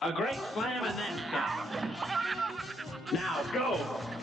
A great slam and then stop. Now go.